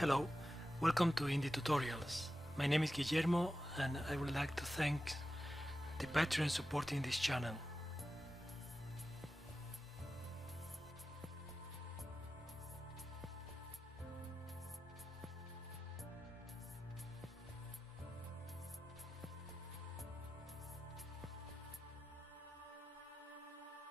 Hello, welcome to Indie Tutorials. My name is Guillermo and I would like to thank the patrons supporting this channel.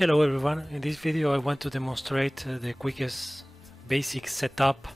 Hello everyone, in this video I want to demonstrate uh, the quickest basic setup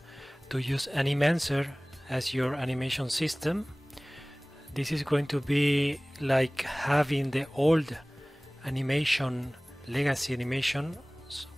to use Animancer as your animation system. This is going to be like having the old animation, legacy animation,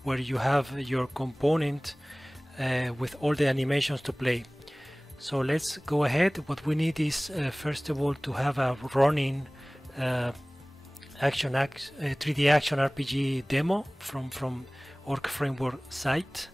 where you have your component uh, with all the animations to play. So let's go ahead. What we need is uh, first of all to have a running action act, uh, 3D action RPG demo from from ORK Framework site.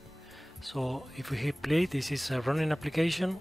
So if we hit play, this is a running application,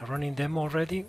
a running demo already,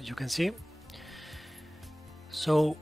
as you can see. So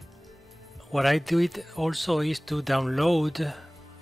what I did also is to download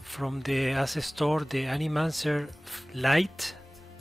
from the asset store the Animancer Lite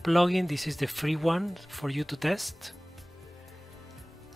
plugin. This is the free one for you to test.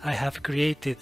I have created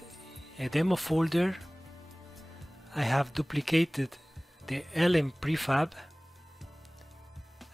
a demo folder. I have duplicated the Ellen prefab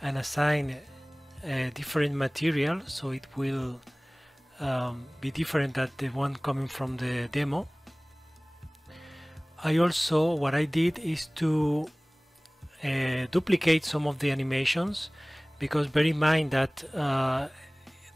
and assign a different material so it will um, be different than the one coming from the demo. I also what I did is to uh, duplicate some of the animations because bear in mind that uh,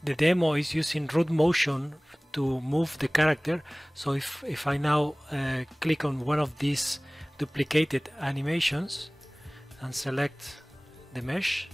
the demo is using root motion to move the character. So if, if I now uh, click on one of these duplicated animations and select the mesh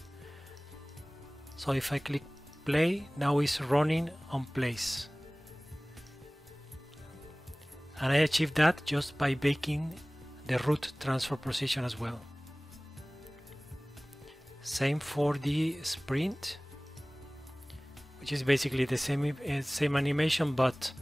so if I click play now it's running on place. And I achieved that just by baking the root transform position as well. Same for the sprint which is basically the same uh, same animation but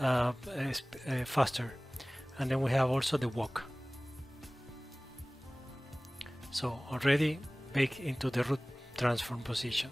uh, uh, faster. And then we have also the walk. So already baked into the root transform position.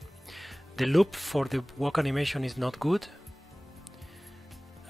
The loop for the walk animation is not good.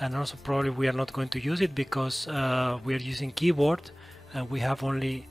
And also probably we are not going to use it because uh, we are using keyboard and we have only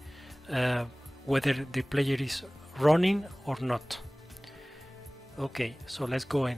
uh, whether the player is running or not okay so let's go in.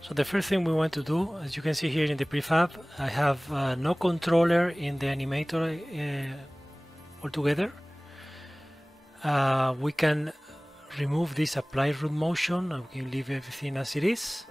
So the first thing we want to do as you can see here in the prefab I have uh, no controller in the animator uh, altogether. Uh, we can remove this apply root motion and we can leave everything as it is.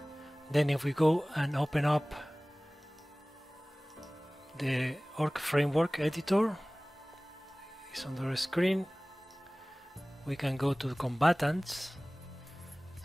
Then if we go and open up the ORK framework editor it's on the screen we can go to combatants.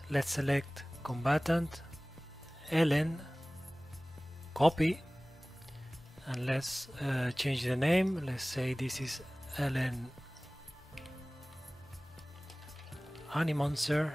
Let's select combatant Ellen copy and let's uh, change the name. Let's say this is Ellen animancer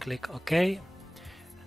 click ok.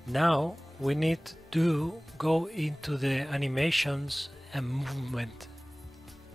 Now we need to go into the animations and movement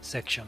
section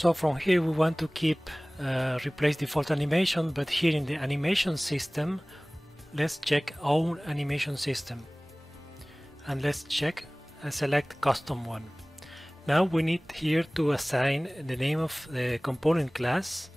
So from here we want to keep uh, replace default animation, but here in the animation system, let's check own animation system. And let's check and select custom one. Now we need here to assign the name of the component class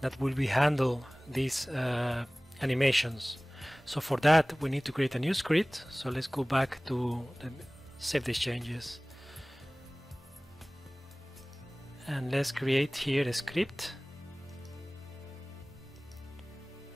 that will be handle these uh, animations. So for that we need to create a new script. So let's go back to the, save these changes and let's create here a script.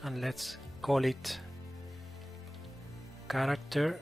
And let's call it character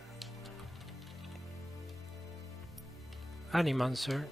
animancer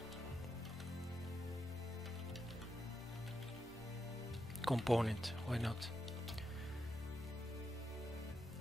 component. Why not?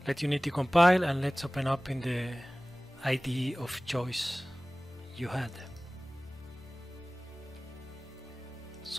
Let unity compile and let's open up in the IDE of choice you had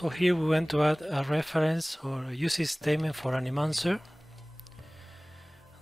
so here we want to add a reference or a usage statement for Animancer.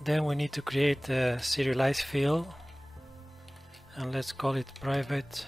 then we need to create a serialized field and let's call it private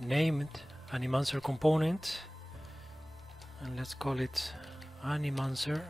named animancer component. And let's call it animancer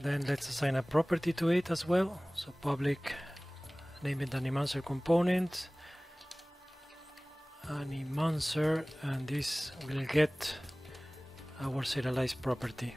then let's assign a property to it as well so public name it animancer component. Animancer and this will get our serialized property.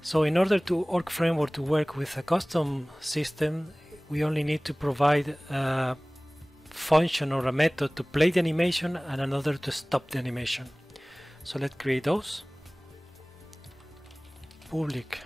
So in order to ORK framework to work with a custom system we only need to provide a function or a method to play the animation and another to stop the animation. So let's create those. Public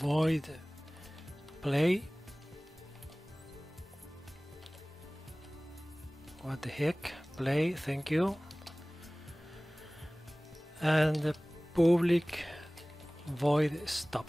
void play? What the heck? Play thank you. And the public void stop.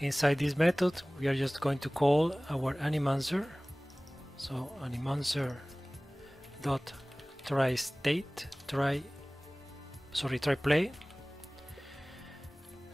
Inside this method we are just going to call our animancer. So animancer dot try state try sorry try play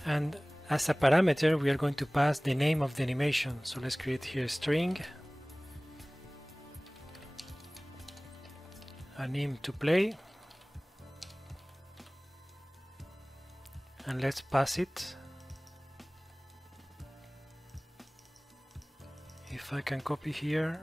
and as a parameter we are going to pass the name of the animation. So let's create here a string. Anim to play. And let's pass it. If I can copy here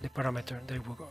the parameter there we go.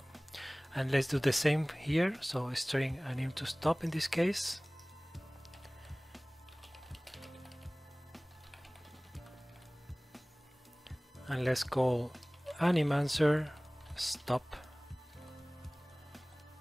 And let's do the same here. So a string anim to stop in this case and let's call animancer stop.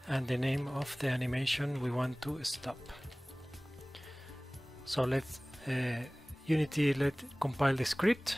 And the name of the animation we want to stop. So let's uh, unity let compile the script.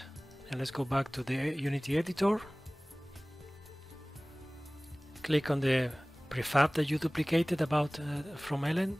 And let's go back to the unity editor. Click on the prefab that you duplicated about uh, from Ellen.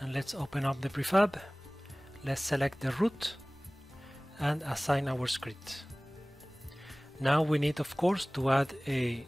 And let's open up the prefab. Let's select the root and assign our script now we need of course to add a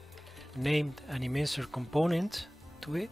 named animator component to it.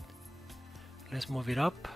Let's move it up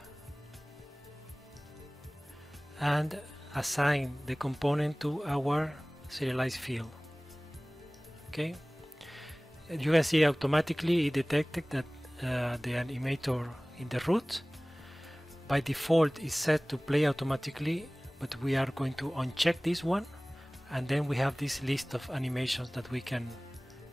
and assign the component to our serialized field. Okay. You can see automatically it detected that uh, the animator in the root. By default is set to play automatically but we are going to uncheck this one and then we have this list of animations that we can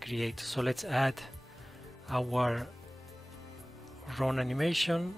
create. So let's add our run animation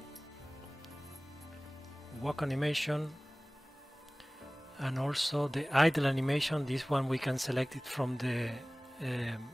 walk animation and also the idle animation. This one we can select it from the um,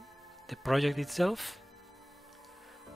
the project itself.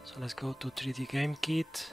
So let's go to 3d game kit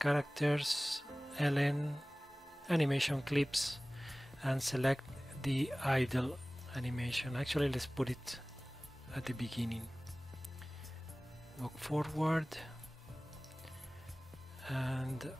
characters Ellen animation clips and select the idle animation. Actually let's put it at the beginning. Walk forward and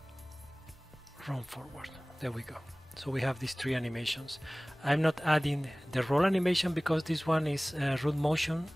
run forward. There we go. So we have these three animations. I'm not adding the roll animation because this one is uh, root motion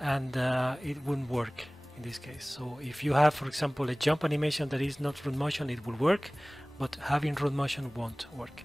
and uh, it wouldn't work in this case. So if you have for example a jump animation that is not root motion it will work but having root motion won't work.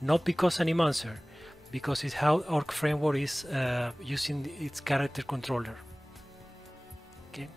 Not because Animancer because it's how ORK framework is uh, using its character controller. Okay?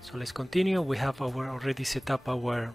So let's continue. We have our already set up our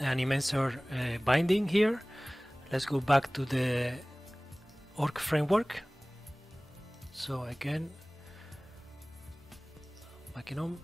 Animancer uh, binding here. Let's go back to the org framework. So again on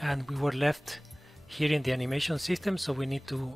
and we were left here in the animation system so we need to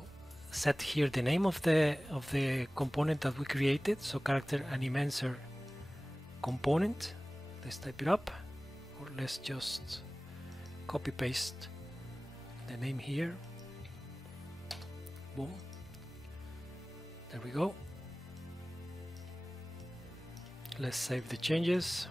set here the name of the of the component that we created. So character animancer component. Let's type it up or let's just copy paste the name here. Boom. There we go. Let's save the changes.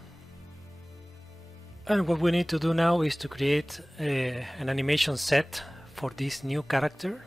And what we need to do now is to create a, an animation set for this new character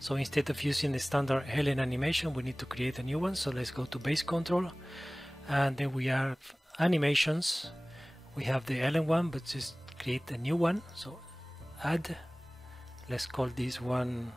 So instead of using the standard Ellen animation, we need to create a new one. So let's go to base control and then we have animations. We have the Ellen one, but just create a new one. So add, let's call this one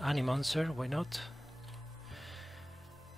Animancer, why not?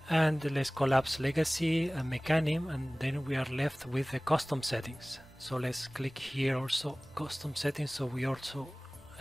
And let's collapse legacy and Mecanim and then we are left with the custom settings. So let's click here also custom settings so we also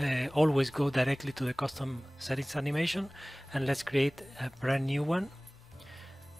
uh, always go directly to the custom settings animation and let's create a brand new one.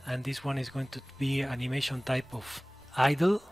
And this one is going to be animation type of idle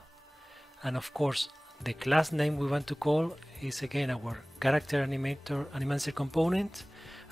and of course the class name we want to call is again our character animator animancer component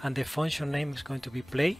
and the function name is going to be play.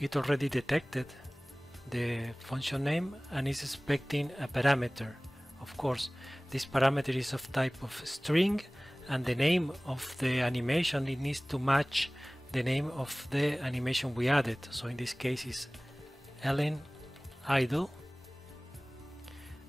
It already detected the function name and is expecting a parameter. Of course this parameter is of type of string and the name of the animation it needs to match the name of the animation we added. So in this case is Ellen idle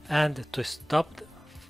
and to stop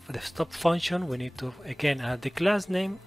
the stop function we need to again add the class name.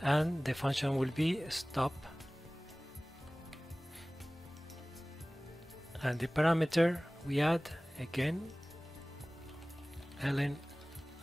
And the function will be stop. And the parameter we add again Ellen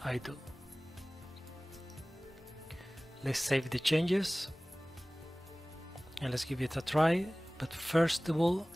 idle let's save the changes. And let's give it a try. But first of all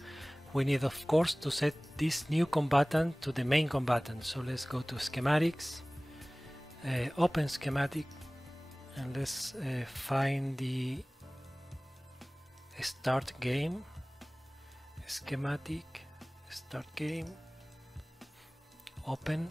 we need of course to set this new combatant to the main combatant. So let's go to schematics uh, open schematic and let's uh, find the start game. Schematic start game. Open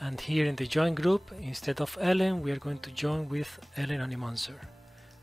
and here in the join group instead of Ellen we are going to join with Ellen Animancer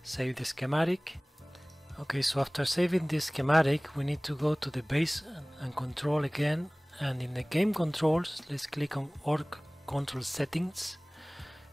save the schematic. Okay so after saving this schematic we need to go to the base and control again. And in the game controls let's click on ORK control settings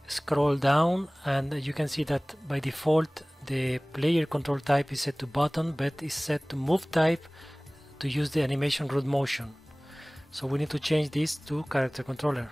scroll down and you can see that by default the player control type is set to button but is set to move type to use the animation root motion. So we need to change this to character controller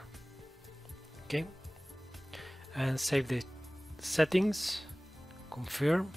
okay and save the settings confirm.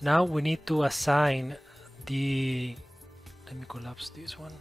Now we need to assign the let me collapse this one.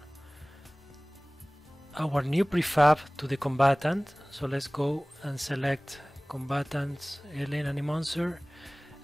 Our new prefab to the combatant. So let's go and select combatants Ellen Animancer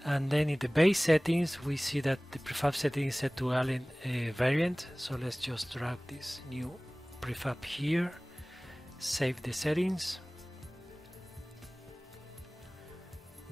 and then in the base settings we see that the prefab setting is set to Ellen uh, variant. So let's just drag this new prefab here. Save the settings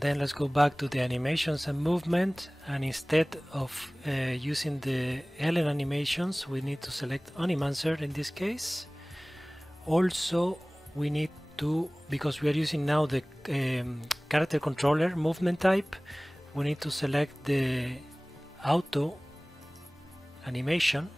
then let's go back to the animations and movement and instead of uh, using the Ellen animations we need to select Animancer in this case. Also we need to because we are using now the um, character controller movement type we need to select the auto animation.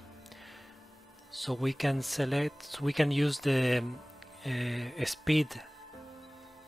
So we can select we can use the uh, speed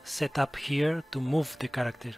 set up here to move the character.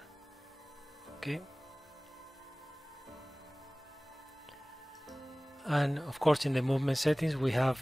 Okay? And of course in the movement settings we have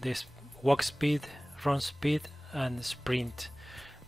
this walk speed run speed and sprint.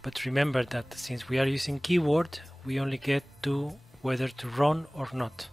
But remember that since we are using keyboard we only get to whether to run or not.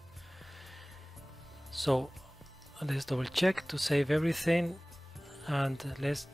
So let's double check to save everything and let's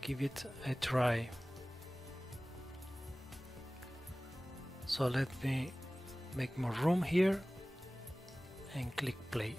give it a try so let me make more room here and click play.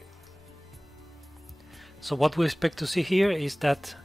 So what we expect to see here is that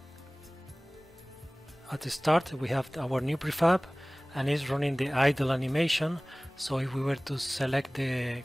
at the start we have our new prefab and it's running the idle animation. So if we were to select the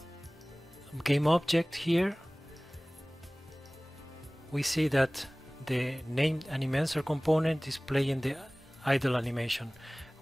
game object here we see that the named animancer component is playing the idle animation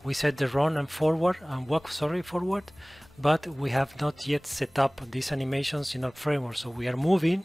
we set the run and forward and walk sorry forward but we have not yet set up these animations in our framework. So we are moving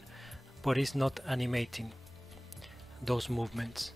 but it's not animating those movements.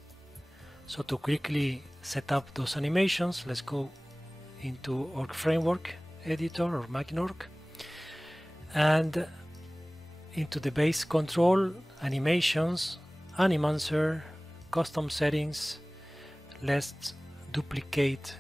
So to quickly set up those animations let's go into ORK framework editor or Makinom and into the base control animations animancer custom settings let's duplicate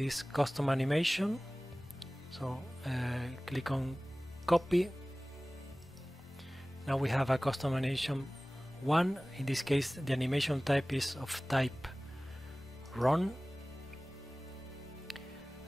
this custom animation. So uh, click on copy. Now we have a custom animation one. In this case the animation type is of type run.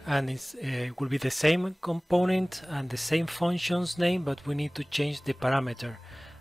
And it uh, will be the same component and the same functions name but we need to change the parameter.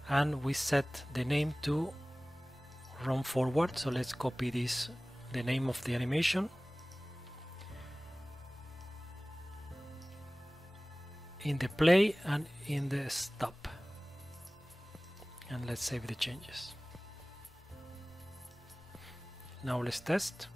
And we set the name to run forward. So let's copy this the name of the animation in the play and in the stop. And let's save the changes. Now let's test.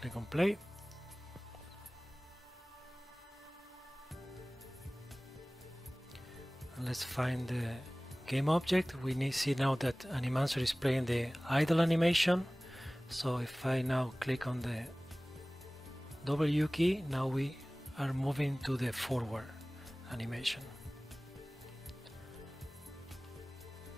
Click on play. And let's find the game object. We need see now that Animancer is playing the idle animation. So if I now click on the W key now we are moving to the forward animation.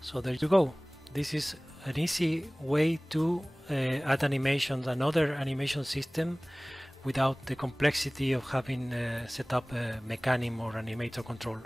So there you go. This is an easy way to uh, add animations another animation system without the complexity of having uh, set up a Mecanim or animator control.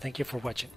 Thank you for watching.